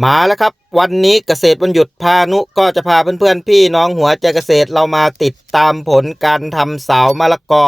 มาแล้วครับ วันนี้เกษตรวันหยุดพานุก็จะพาเพื่อนๆ พี่น้องหัวใจเกษตรเรามาติดตามผลการทำเสามะละกอ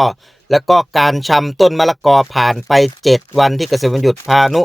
แล้วก็การชำต้นมะละกอผ่านไป 7 วันที่เกษตรวันหยุดพานุ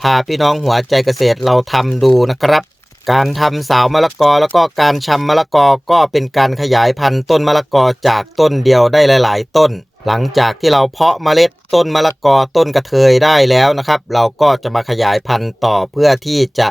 พาพี่น้องหัวใจเกษตรเราทำดูนะครับ การทำเสาวมะละกอแล้วก็การชำมะละกอก็เป็นการขยายพันธุ์ต้นมะละกอจากต้นเดียวได้หลาย ๆ ต้น หลังจากที่เราเพาะเมล็ดต้นมะละกอต้นกระเทยได้แล้วนะครับ เราก็จะมาขยายพันธุ์ต่อเพื่อที่จะ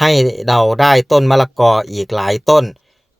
ให้เราได้ต้นมะละกออีกหลายต้น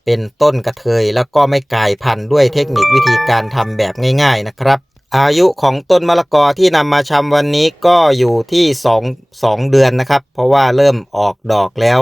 เป็นต้นกระเทยแล้วก็ไม่กลายพันธุ์ด้วยเทคนิควิธีการทำแบบง่าย ๆนะครับ อายุของต้นมะละกอที่นำมาชำวันนี้ก็อยู่ที่2 2เดือนนะครับ เพราะว่าเริ่มออกดอกแล้ว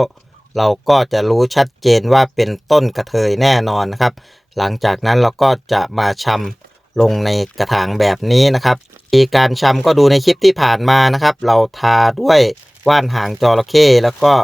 เราก็จะรู้ชัดเจนว่าเป็นต้นกระเทยแน่นอนนะครับ หลังจากนั้นเราก็จะมาชำ ลงในกระถางแบบนี้นะครับวิธีการชำก็ดูในคลิปที่ผ่านมานะครับ เราทาด้วยว่านหางจระเข้แล้วก็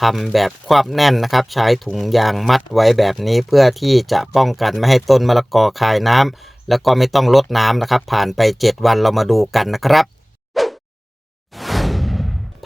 ทำแบบควบแน่นนะครับ ใช้ถุงยางมัดไว้แบบนี้เพื่อที่จะป้องกันไม่ให้ต้นมะละกอคายน้ำแล้วก็ไม่ต้องลดน้ำนะครับ ผ่านไป 7 วันเรามาดูกันนะครับ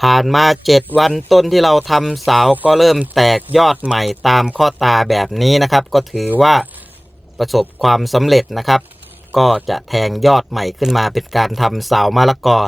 ผ่านมา 7 วันต้นที่เราทำเสาก็เริ่มแตกยอดใหม่ตามข้อตาแบบนี้นะครับ ก็ถือว่าประสบความสำเร็จนะครับ ก็จะแทงยอดใหม่ขึ้นมาเป็นการทำเสามะละกอ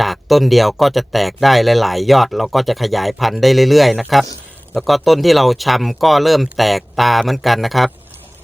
จากต้นเดียวก็จะแตกได้หลาย ๆ ยอด เราก็จะขยายพันธุ์ได้เรื่อย ๆ นะครับ แล้วก็ต้นที่เราชำก็เริ่มแตกตาเหมือนกันนะครับ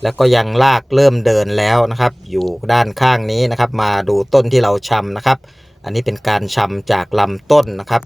แล้วก็ยังรากเริ่มเดินแล้วนะครับ อยู่ด้านข้างนี้นะครับ มาดูต้นที่เราชำนะครับ อันนี้เป็นการชำจากลำต้นนะครับ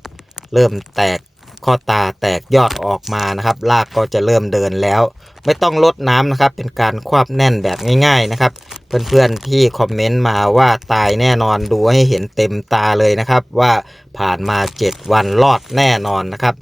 เริ่มแตก ข้อตาแตกยอดออกมานะครับรากก็จะเริ่มเดินแล้ว ไม่ต้องลดน้ำนะครับ เป็นการควบแน่นแบบง่าย ๆนะครับ เพื่อนๆที่คอมเมนต์มาว่าตายแน่นอนดูให้เห็นเต็มตาเลยนะครับ ว่าผ่านมา 7 วันรอดแน่นอนนะครับ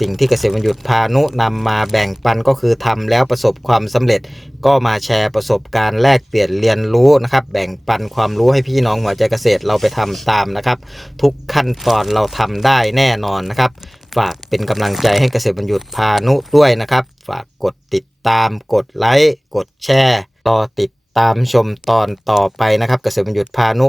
สิ่งที่เกษตรวันหยุดพานุนำมาแบ่งปันก็คือทำแล้วประสบความสำเร็จ ก็มาแชร์ประสบการณ์แลกเปลี่ยนเรียนรู้นะครับ แบ่งปันความรู้ให้พี่น้องหัวใจเกษตรเราไปทำตามนะครับ ทุกขั้นตอนเราทำได้แน่นอนนะครับฝากเป็นกำลังใจให้เกษตรบรรยุทธ์พานุด้วยนะครับ ฝากกดติดตาม กดไลค์ กดแชร์ต่อติดตามชมตอนต่อไปนะครับ เกษตรบรรยุทธ์พานุ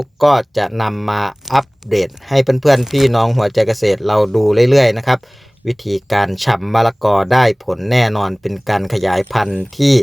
ก็จะนำมาอัปเดต ให้เพื่อนๆพี่น้องหัวใจเกษตรเราดูเรื่อยๆนะครับ วิธีการชำมะละกอได้ผลแน่นอนเป็นการขยายพันธุ์ที่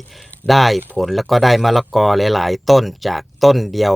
ได้ผลแล้วก็ได้มะละกอหลาย ๆ ต้นจากต้นเดียว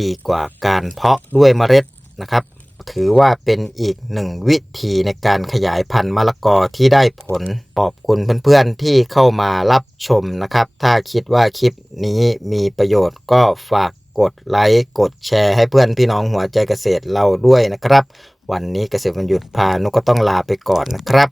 ดีกว่าการเพาะด้วยเมล็ดนะครับ ถือว่าเป็นอีกหนึ่งวิธีในการขยายพันธุ์มะละกอที่ได้ผล ขอบคุณเพื่อน ๆ ที่เข้ามารับชมนะครับ ถ้าคิดว่าคลิปนี้มีประโยชน์ก็ฝากกดไลค์ กดแชร์ให้เพื่อนพี่น้องหัวใจเกษตรเราด้วยนะครับ วันนี้เกษตรวันหยุดพานุก็ต้องลาไปก่อนนะครับ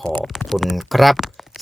ขอบคุณครับ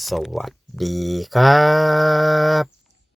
สวัสดีครับ